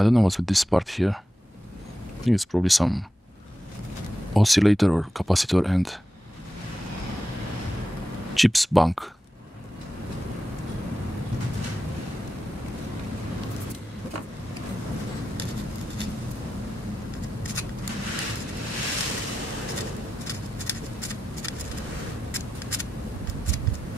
I don't know what's with this part here. I think it's probably some oscillator or capacitor and Chipsbank.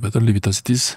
Better leave it as it is.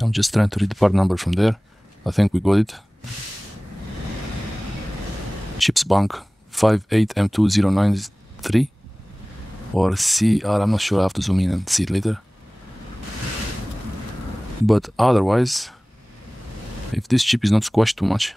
I'm just trying to read the part number from there. I think we got it. Chipsbank 58M2093 or CR, I'm not sure, I have to zoom in and see it later. But otherwise, if this chip is not squashed too much,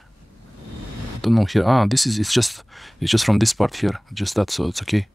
I don't know here. Ah, this is, it's just, it's just from this part here, just that, so it's okay.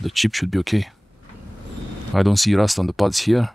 The chip should be okay. I don't see rust on the pads here.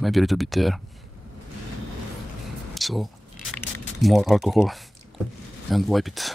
Maybe a little bit there. So, more alcohol and wipe it.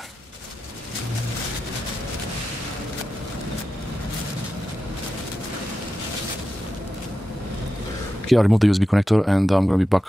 Okay, I'll remove the USB connector and I'm gonna be back.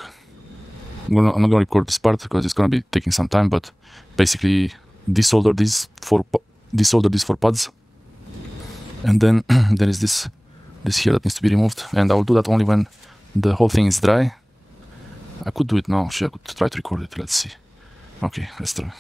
I'm, gonna, I'm not gonna record this part because it's gonna be taking some time, but basically desolder these four desolder these four pads, and then there is this this here that needs to be removed, and I will do that only when the whole thing is dry. I could do it now. Actually, I could try to record it. Let's see. Okay, let's try.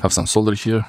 Have some solder here,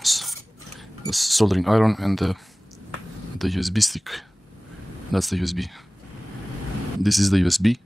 the soldering iron, and uh, the, the USB stick. That's the USB. This is the USB.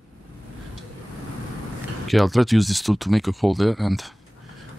Okay, I'll try to use this tool to make a hole there, and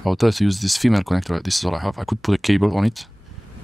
I'll try to use this female connector. This is all I have. I could put a cable on it,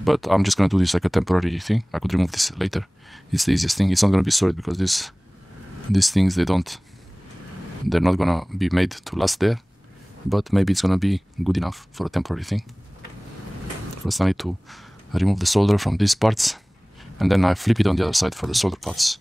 but I'm just gonna do this like a temporary thing. I could remove this later. It's the easiest thing. It's not gonna be solid because this, these things they don't, they're not gonna be made to last there. But maybe it's gonna be good enough for a temporary thing. First, I need to remove the solder from these parts, and then I flip it on the other side for the solder parts.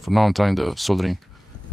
For now, I'm trying the soldering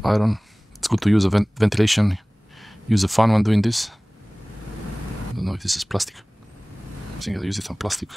iron. It's good to use a vent ventilation, use a fan when doing this. I don't know if this is plastic. I think I use it on plastic.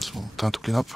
So time to clean up.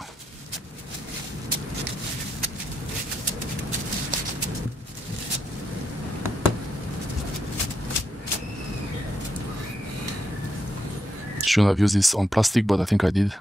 Shouldn't have used this on plastic, but I think I did.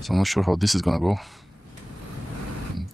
So I'm not sure how this is gonna go.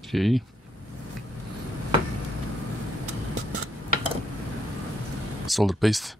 Okay. Solder paste.